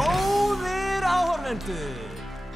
Góðir áhorfendur,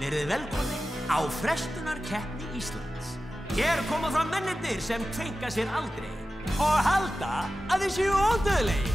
verið velkomin á frestunarkeppni Íslands. Hér koma fram mennirnir sem tvenka sér aldrei og halda að þið séu ódöðlegi.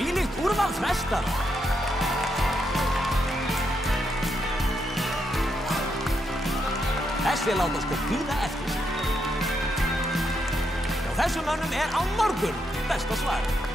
Vílíkt úrval frestara. Þessi láta sko býða eftir sig. Já, þessum mönnum er á morgun besta svar.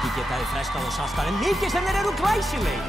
Líki getaði frestað og saltað en mikið sem þeir eru glæsileg.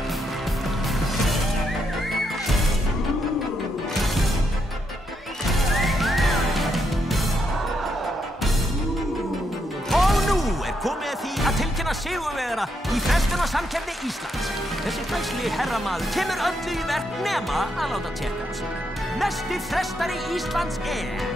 Og nú er komið því að tilkynna sigurvegara í frestuna samkefni Íslands. Þessi glæslegi herramaður kemur öllu í verk nema að láta tjekka á sig. Mesti frestari Íslands er...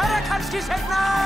Herra kannski segna!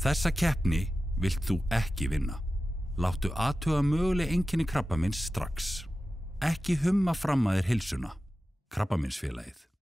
Þessa keppni vilt þú ekki vinna. Láttu aðtuga möguleg enginni krabbamins strax. Ekki humma fram að þér hilsuna. Krabbaminsfélagið.